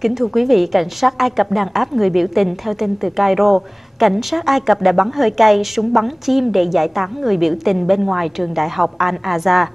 Kính thưa quý vị, cảnh sát Ai Cập đàn áp người biểu tình theo tin từ Cairo. Cảnh sát Ai Cập đã bắn hơi cay, súng bắn chim để giải tán người biểu tình bên ngoài trường đại học Al-Azhar.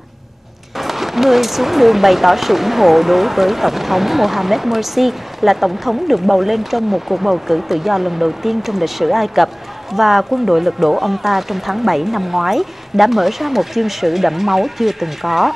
Người xuống đường bày tỏ sự ủng hộ đối với Tổng thống Mohamed Morsi là Tổng thống được bầu lên trong một cuộc bầu cử tự do lần đầu tiên trong lịch sử Ai Cập và quân đội lật đổ ông ta trong tháng 7 năm ngoái đã mở ra một chương sử đẫm máu chưa từng có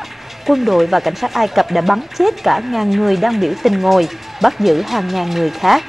quân đội và cảnh sát Ai Cập đã bắn chết cả ngàn người đang biểu tình ngồi, bắt giữ hàng ngàn người khác.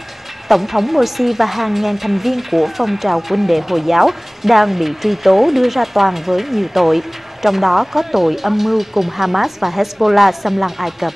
Tổng thống Morsi và hàng ngàn thành viên của phong trào quân đệ Hồi giáo đang bị truy tố đưa ra toàn với nhiều tội, trong đó có tội âm mưu cùng Hamas và Hezbollah xâm lăng Ai Cập.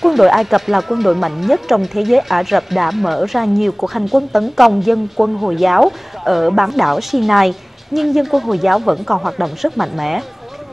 Quân đội Ai Cập là quân đội mạnh nhất trong thế giới Ả Rập đã mở ra nhiều cuộc hành quân tấn công dân quân Hồi giáo ở bán đảo Sinai, nhưng dân quân Hồi giáo vẫn còn hoạt động rất mạnh mẽ.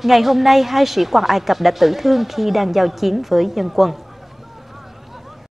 Ngày hôm nay, hai sĩ quan Ai Cập đã tử thương khi đang giao chiến với dân quân.